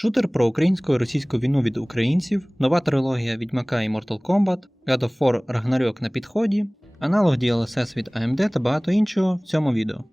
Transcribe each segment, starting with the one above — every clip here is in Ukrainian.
Шутер про українську і російську війну від українців, нова трилогія Відьмака і Mortal Kombat, God of War Ragnarok на підході, аналог DLSS від AMD та багато іншого в цьому відео.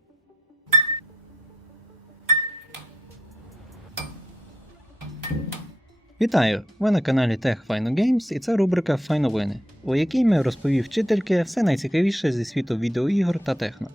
Вітаю! Ви на каналі Tech Fino Games і це рубрика Файновини, у якій ми розповів вчительки все найцікавіше зі світу відеоігор та техно.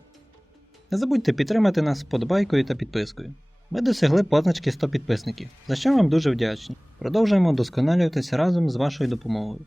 Не забудьте підтримати нас вподобайкою та підпискою. Ми досягли позначки 100 підписників, за що вам дуже вдячні. Продовжуємо вдосконалюватися разом з вашою допомогою.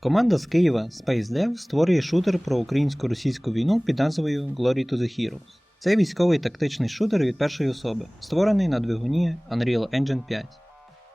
Команда з Києва Space Dev створює шутер про українсько-російську війну під назвою Glory to the Heroes. Це військовий тактичний шутер від першої особи, створений на двигуні Unreal Engine 5.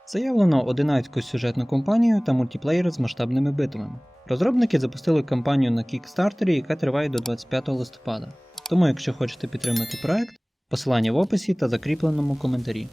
Заявлено 11 сюжетну кампанію та мультиплеєр з масштабними битвами. Розробники запустили кампанію на Kickstarter, яка триває до 25 листопада. Тому, якщо хочете підтримати проект, посилання в описі та закріпленому коментарі.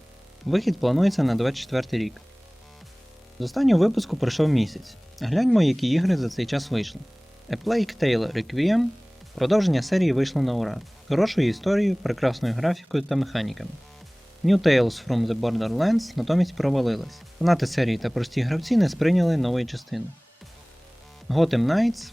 Вихід планується на 24 рік. З останнього випуску пройшов місяць. Гляньмо, які ігри за цей час вийшли. A Plague Tale Requiem продовження серії вийшло на ура, хорошою історією, прекрасною графікою та механіками. New Tales from the Borderlands натомість провалилась. Фанати серії та прості гравці не сприйняли нової частини. Gotham Knights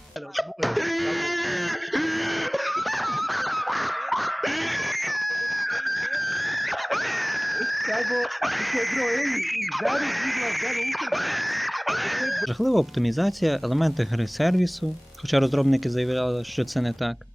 Thiago quebrou ele em 0,01 Жахлива оптимізація, елементи гри сервісу, хоча розробники заявляли, що це не так.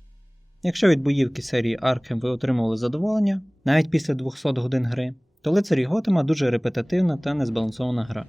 Якщо від боївки серії Arkham ви отримували задоволення, навіть після 200 годин гри, то лицарі Готема дуже репетитивна та незбалансована гра.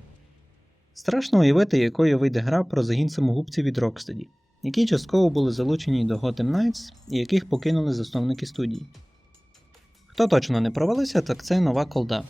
Страшно уявити, якою вийде гра про загін самогубців від Rocksteady, які частково були залучені до Gotham Knights і яких покинули засновники студії. Хто точно не провалився, так це нова колда.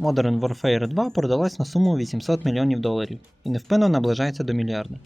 Modern Warfare 2 продалась на суму 800 мільйонів доларів і невпинно наближається до мільярда.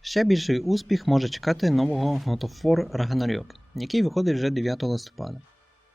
Ще більший успіх може чекати нового God of War Ragnarok, який виходить вже 9 листопада.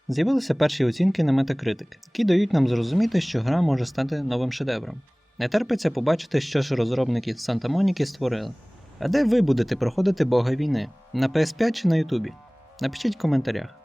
З'явилися перші оцінки на Metacritic, які дають нам зрозуміти, що гра може стати новим шедевром. Не терпиться побачити, що ж розробники з Санта Моніки створили. А де ви будете проходити Бога війни? На PS5 чи на Ютубі? Напишіть в коментарях.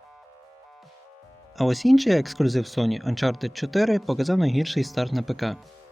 А ось інший ексклюзив Sony Uncharted 4 показав найгірший старт на ПК.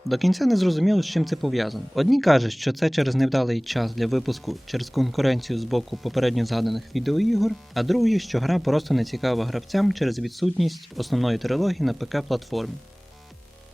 До кінця не зрозуміло, з чим це пов'язано. Одні кажуть, що це через невдалий час для випуску через конкуренцію з боку попередньо згаданих відеоігор, а другі, що гра просто не цікава гравцям через відсутність основної трилогії на ПК платформі.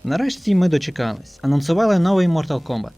Нарешті ми дочекались. Анонсували новий Mortal Kombat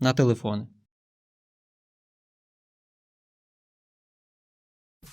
на телефони.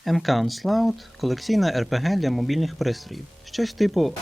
MK Onslaught – колекційна RPG для мобільних пристроїв. Щось типу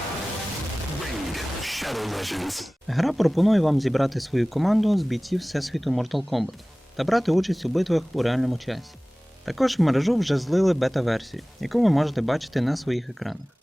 Гра пропонує вам зібрати свою команду з бійців всесвіту Mortal Kombat та брати участь у битвах у реальному часі. Також в мережу вже злили бета-версію, яку ви можете бачити на своїх екранах.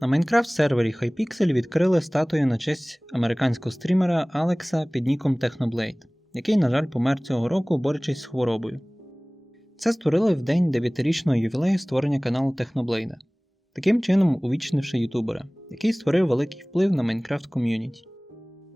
На Майнкрафт сервері Hypixel відкрили статую на честь американського стрімера Алекса під ніком Technoblade, який, на жаль, помер цього року, борючись з хворобою. Це створили в день 9-річного ювілею створення каналу Technoblade, таким чином увічнивши ютубера, який створив великий вплив на Майнкрафт ком'юніті.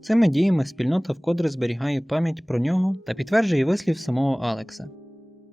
Цими діями спільнота вкотре зберігає пам'ять про нього та підтверджує вислів самого Алекса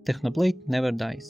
Technoblade never dies.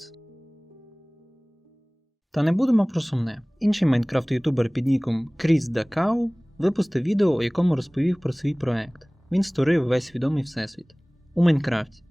Та не будемо про сумне. Інший Майнкрафт ютубер під ніком Кріс Дакау випустив відео, у якому розповів про свій проект. Він створив весь відомий всесвіт у Майнкрафті.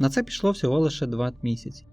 На це пішло всього лише 2 місяці.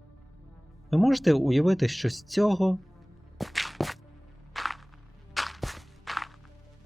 Ви можете уявити, що з цього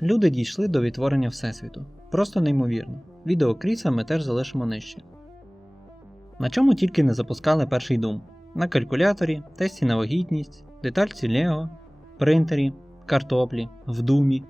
люди дійшли до відтворення Всесвіту. Просто неймовірно. Відео Кріса ми теж залишимо нижче. На чому тільки не запускали перший Doom? На калькуляторі, тесті на вагітність, детальці Lego, принтері, картоплі, в Думі,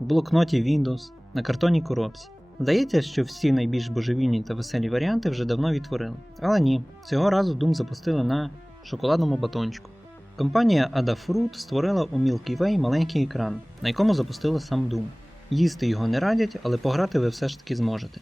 в блокноті Windows, на картонній коробці. Здається, що всі найбільш божевільні та веселі варіанти вже давно відтворили. Але ні, цього разу Doom запустили на шоколадному батончику. Компанія Adafruit створила у Milky Way маленький екран, на якому запустили сам Doom. Їсти його не радять, але пограти ви все ж таки зможете.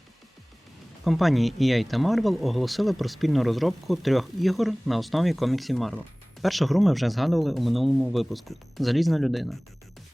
Компанії EA та Marvel оголосили про спільну розробку трьох ігор на основі коміксів Marvel. Першу гру ми вже згадували у минулому випуску Залізна людина.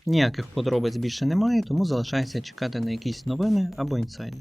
Ніяких подробиць більше немає, тому залишається чекати на якісь новини або інсайди.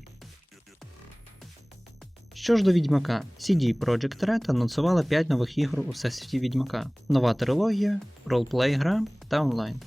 Що ж до Відьмака, CD Projekt Red анонсували 5 нових ігор у всесвіті Відьмака, нова трилогія, ролплей гра та онлайн.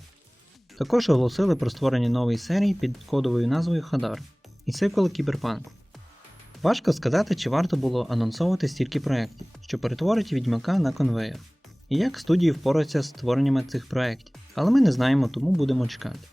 Також оголосили про створення нової серії під кодовою назвою Хадар і сиквел Кіберпанку. Важко сказати, чи варто було анонсовувати стільки проєктів, що перетворить відьмака на конвейер, і як студії впораються з створеннями цих проєктів, але ми не знаємо, тому будемо чекати.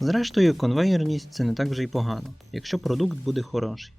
Зрештою, конвейерність це не так вже й погано, якщо продукт буде хороший.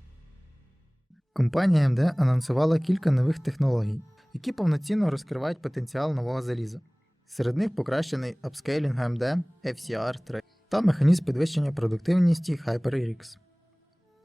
Компанія AMD анонсувала кілька нових технологій, які повноцінно розкривають потенціал нового заліза. Серед них покращений апскейлінг AMD FCR3 та механізм підвищення продуктивності HyperX,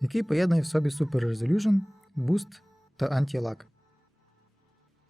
який поєднує в собі Super Resolution, Boost та Anti-Lag.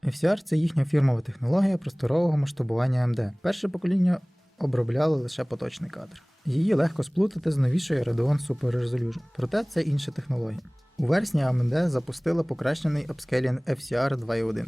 FCR це їхня фірмова технологія просторового масштабування AMD. Перше покоління обробляло лише поточний кадр. Її легко сплутати з новішою Radeon Super Resolution, проте це інша технологія. У вересні AMD запустила покращений апскейлінг FCR 2.1,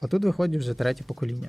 а тут виходить вже третє покоління.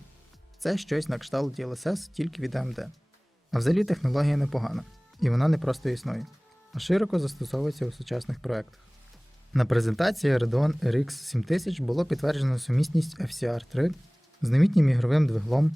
Це щось на кшталт DLSS тільки від AMD. А взагалі технологія непогана, і вона не просто існує, а широко застосовується у сучасних проєктах. На презентації Radeon RX 7000 було підтверджено сумісність FCR 3 з новітнім ігровим двиглом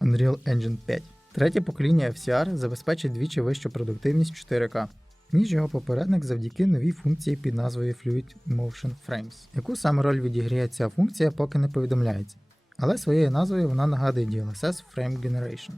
Unreal Engine 5. Третє покоління FCR забезпечить двічі вищу продуктивність 4К, ніж його попередник завдяки новій функції під назвою Fluid Motion Frames. Яку саме роль відіграє ця функція, поки не повідомляється. Але своєю назвою вона нагадує DLSS Frame Generation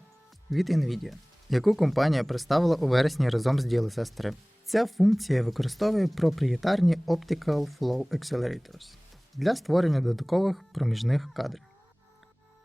від Nvidia, яку компанія представила у вересні разом з DLSS 3. Ця функція використовує проприєтарні Optical Flow Accelerators для створення додаткових проміжних кадрів.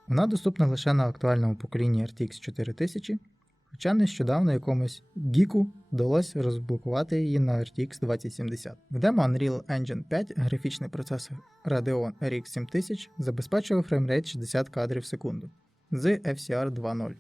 Вона доступна лише на актуальному поколінні RTX 4000, хоча нещодавно якомусь гіку вдалося розблокувати її на RTX 2070. В демо Unreal Engine 5 графічний процесор Radeon RX 7000 забезпечував фреймрейт 60 кадрів в секунду з FCR 2.0.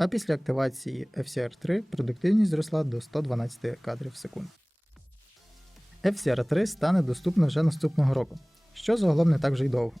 А після активації FCR 3 продуктивність зросла до 112 кадрів в секунду. FCR 3 стане доступна вже наступного року, що загалом не так вже й довго.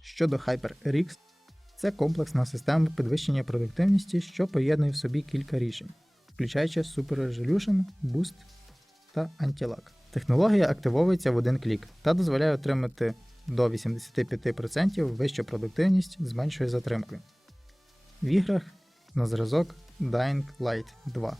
Щодо HyperX, це комплексна система підвищення продуктивності, що поєднує в собі кілька рішень, включаючи Super Resolution, Boost та Anti-Lag. Технологія активовується в один клік та дозволяє отримати до 85% вищу продуктивність з меншою затримкою. В іграх на зразок Dying Light 2.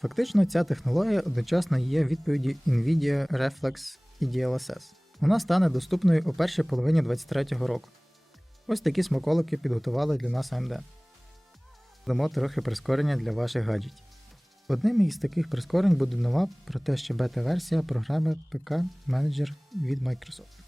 Фактично, ця технологія одночасно є відповіді Nvidia Reflex і DLSS. Вона стане доступною у першій половині 2023 року. Ось такі смаколики підготували для нас AMD. Дамо трохи прискорення для ваших гаджетів. Одним із таких прискорень буде нова, проте ще бета-версія програми PK Manager від Microsoft,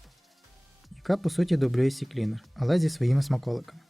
яка по суті дублює C-Cleaner, але зі своїми смаколиками.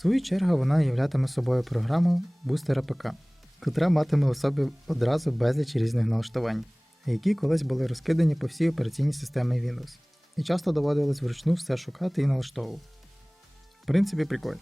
В свою чергу вона являтиме собою програму бустера ПК, котра матиме у собі одразу безліч різних налаштувань, які колись були розкидані по всій операційній системі Windows, і часто доводилось вручну все шукати і налаштовувати. В принципі, прикольно.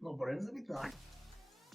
Ну, в принципі, так.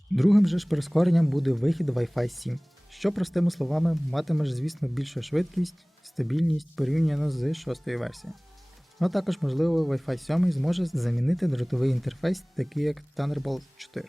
Другим же ж прискоренням буде вихід Wi-Fi 7, що, простими словами, матиме ж, звісно, більшу швидкість, стабільність порівняно з 6 версією. А також, можливо, Wi-Fi 7 зможе замінити дротовий інтерфейс, такий як Thunderbolt 4,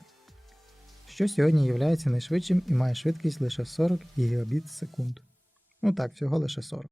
що сьогодні є найшвидшим і має швидкість лише 40 Гбіт секунду. Ну так, всього лише 40.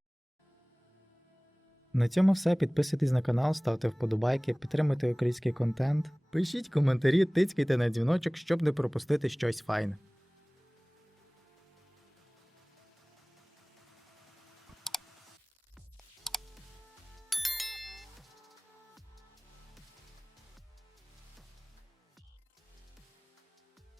На цьому все. Підписуйтесь на канал, ставте вподобайки, підтримуйте український контент. Пишіть коментарі, тицькайте на дзвіночок, щоб не пропустити щось файне.